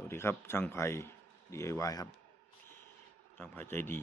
สวัสดีครับ ช่างไผ่ DIY ครับ ช่างไผ่ใจดี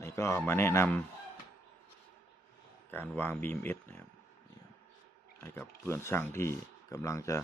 นี่ก็มาแนะนำการวาง BMS นะครับ ให้กับเพื่อนช่างที่กำลังจะ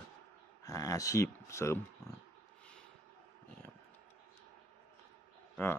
หาอาชีพเสริมนะครับก็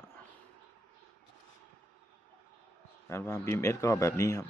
การวาง BMS ก็แบบนี้ครับ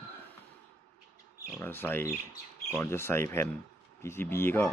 เราใส่ก่อนจะใส่แผ่น PCB ก็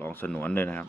ลองสนวนเลยนะครับ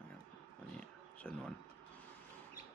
นะครับอันนี้สนวน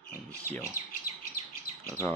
ให้มีเขียว แล้วก็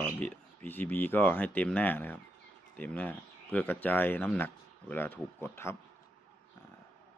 PCB ก็ให้เต็มหน้านะครับ เต็มหน้าเพื่อกระจายน้ำหนักเวลาถูกกดทับ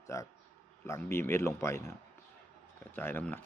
จากหลัง BMS ลงไปนะครับ กระจายน้ำหนัก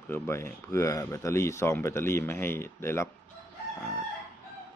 เพื่อใบเพื่อแบตเตอรี่ซองแบตเตอรี่ไม่ให้ได้รับ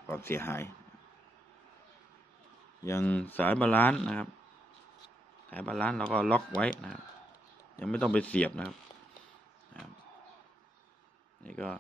ความเสียหาย ยังสายบาลานซ์นะครับายบาลานซ์เราก็ล็อกไว้นะครับ ยังไม่ต้องไปเสียบนะครับนะครับนี่ก็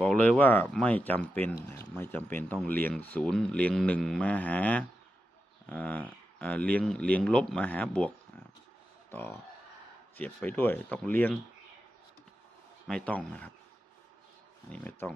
บอกเลยว่าไม่จำเป็นนะไม่จำเป็นต้องเรียงศูนย์เรียงหนึ่งมาหาอ่าอ่าเรียงเรียงลบมาหาบวกต่อเสียบไปด้วยต้องเรียงไม่ต้องนะครับอันนี่ไม่ต้อง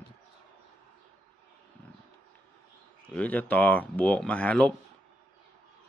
หรือจะต่อบวกมาหาลบ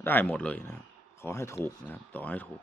ได้หมดเลยนะครับ ขอให้ถูกนะครับ ต่อให้ถูก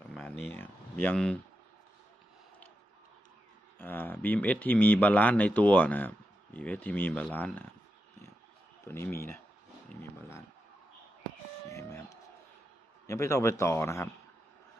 ประมาณนี้ยังบีมเอสที่มีบาลานซ์ในตัวนะครับบีมเอสที่มีบาลานซ์นะตัวนี้มีนะนี่มีบาลานซ์เห็นไหมครับยังไม่ต้องไปต่อนะครับ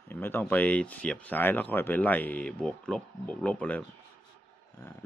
ยังไม่ต้องไปเสียบสายแล้วค่อยไปไล่บวกลบบวกลบอะไร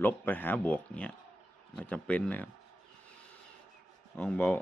ลบไปหาบวกเงี้ยไม่จำเป็นนะครับ องบอก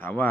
ถามว่า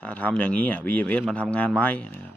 ถ้าทำอย่างนี้อะ VMS มันทำงานไหมนะครับ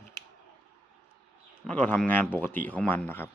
มันก็ทำงานปกติของมันนะครับ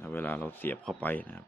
ถ้าเวลาเราเสียบเข้าไปนะครับ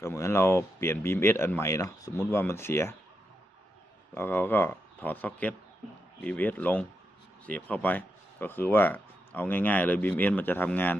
ก็เหมือนเราเปลี่ยน BMS อันใหม่เนาะสมมุติว่ามันเสีย แล้วเราก็ถอดซ็อกเก็ต BMS ลงเสียบเข้าไป ก็คือว่าเอาง่าย ๆ เลย BMS มันจะทำงาน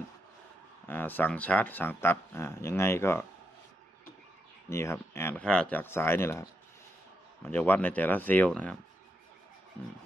สั่งชาร์จ สั่งตัด อ่ายังไงก็ นี่ครับอ่านค่าจากสายนี่แหละครับ มันจะวัดในแต่ละเซลล์นะครับ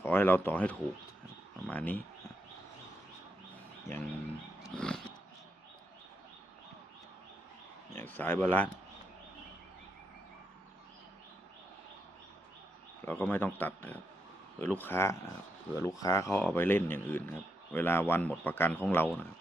ขอให้เราต่อให้ถูกประมาณนี้ อย่าง อย่างสายบาลานเราก็ไม่ต้องตัดนะครับเผื่อลูกค้านะครับเผื่อลูกค้าเขาเอาไปเล่นอย่างอื่นครับ เวลาวันหมดประกันของเรานะครับ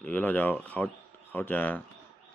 หรือเราจะเขาเขาจะ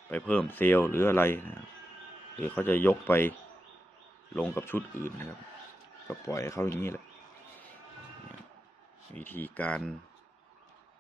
ไปเพิ่มเซลล์หรืออะไรนะครับ หรือเขาจะยกไปลงกับชุดอื่นนะครับ ก็ปล่อยเขาอย่างนี้แหละ วิธีการ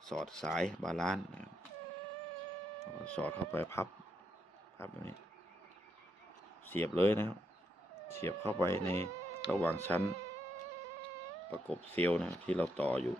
สอดสายบาลานซ์สอดเข้าไปพับพับแบบนี้ เสียบเลยนะครับ เสียบเข้าไปในระหว่างชั้นประกบเซลล์นะที่เราต่ออยู่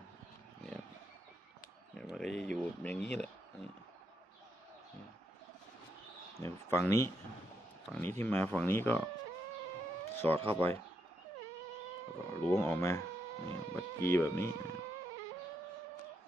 เนี่ยมันก็จะอยู่อย่างนี้แหละเนี่ยฝั่งนี้ ฝั่งนี้ที่มาฝั่งนี้ก็สอดเข้าไปแล้วก็ล้วงออกมานี่บัตรกรีแบบนี้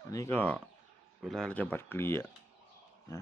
อันนี้ก็เวลาเราจะบัตรกีอะนะ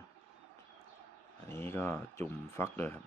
อันนี้ก็จุ่มฟักเลยครับ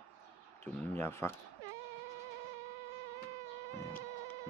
จุ่มยาฟัก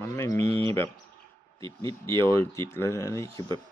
มันไม่มีแบบติดนิดเดียวติดเลยอันนี้คือแบบ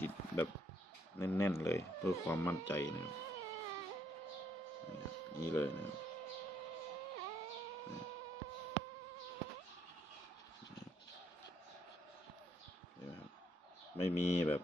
ติดแบบแน่น ๆ เลย เพื่อความมั่นใจนะครับ นี่เลยนะครับไม่มีแบบ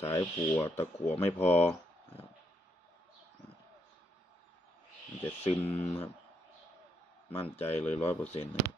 สายผัวตะกัวไม่พอมันจะซึมครับ มั่นใจเลยร้อยเปอร์เซ็นต์นะ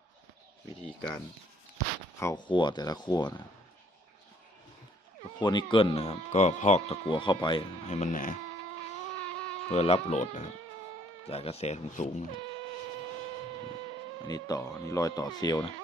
วิธีการเข้าขั้วแต่ละขั้วนะขั้วนิกเกิลนะครับ ก็พอกตะกัวเข้าไปให้มันหนา เพื่อรับโหลดนะครับจากกระแสสูงๆนะครับอันนี้ต่ออันนี้รอยต่อเซลล์นะ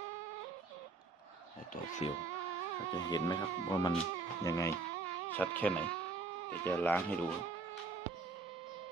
รอยต่อเซลล์เราจะเห็นไหมครับว่ามันยังไงชัดแค่ไหนเดี๋ยวจะล้างให้ดู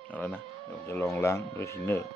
เอาแล้วนะเดี๋ยวจะลองล้างด้วยทินเนอร์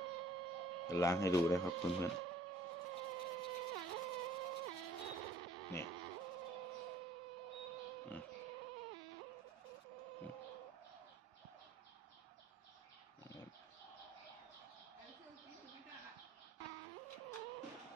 จะล้างให้ดูนะครับเพื่อนๆเนี่ยอืม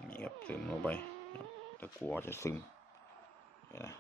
อืม ซึมลงไปนะครับถ้ากลัวจะซึมนะ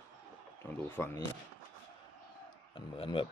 ต้องดูฝั่งนี้ มันเหมือนแบบ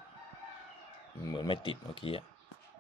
เหมือนไม่ติดเมื่อกี้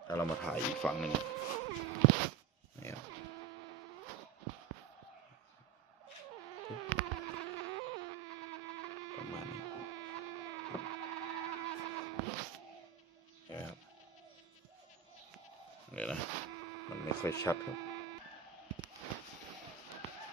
ถ้าเรามาถ่ายอีกฝั่งหนึ่งนี่ครับประมาณนี้เห็นไหมครับเดี๋ยวนะ มันไม่ค่อยชัดครับ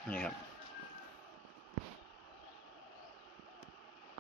นี่ครับ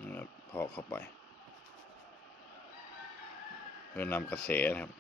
นี่ครับพอเข้าไป เพื่อนำกระแสนะครับ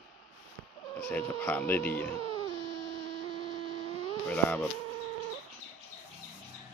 กระแสจะผ่านได้ดีนะเวลาแบบ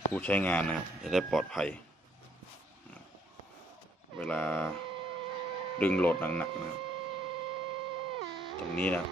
ผู้ใช้งานนะครับจะได้ปลอดภัย เวลาดึงโหลดหนักๆนะครับตรงนี้นะ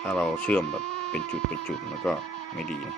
ถ้าเราเชื่อมแบบเป็นจุดเป็นจุดมันก็ไม่ดีนะ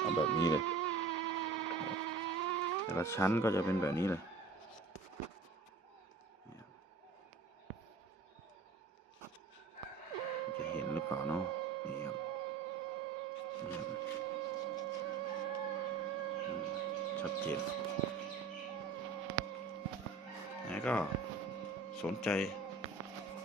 เอาแบบนี้เลย แต่ละชั้นก็จะเป็นแบบนี้เลยจะเห็นหรือเปล่าเนาะนี่ครับนี่ครับชัดเจนแล้วก็สนใจ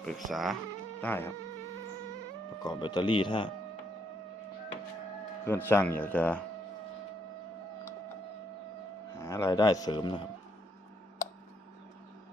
ปรึกษาได้ครับ ประกอบแบตเตอรี่ถ้า เพื่อนช่างอยากจะ หารายได้เสริมนะครับ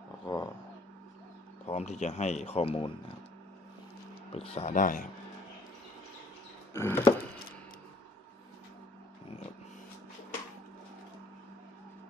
แล้วก็พร้อมที่จะให้ข้อมูลนะครับปรึกษาได้ครับ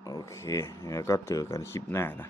โอเคแล้วก็เจอกันคลิปหน้านะ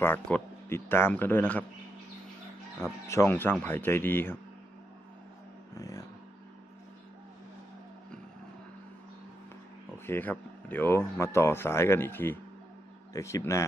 ฝากกดติดตามกันด้วยนะครับ ครับช่องสร้างไผ่ใจดีครับนี่ครับ โอ เคครับ เดี๋ยวมาต่อสายกันอีกที เดี๋ยวคลิปหน้า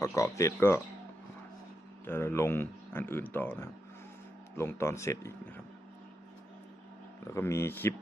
ประกอบเสร็จก็ จะลงอันอื่นต่อนะครับ ลงตอนเสร็จอีกนะครับ แล้วก็มีคลิป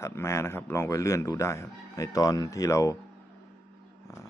ถัดมานะครับ ลองไปเลื่อนดูได้ครับ ในตอนที่เรา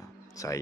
าใส่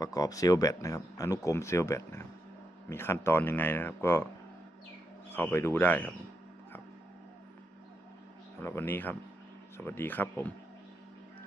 ประกอบเซลล์แบตนะครับ อนุกรมเซลล์แบตนะครับ มีขั้นตอนยังไงนะครับ ก็เข้าไปดูได้ครับครับสำหรับวันนี้ครับ วัสดีครับผม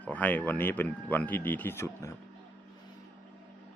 ขอให้วันนี้เป็นวันที่ดีที่สุดนะครับ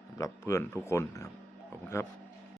สำหรับเพื่อนทุกคนนะครับ ขอบคุณครับ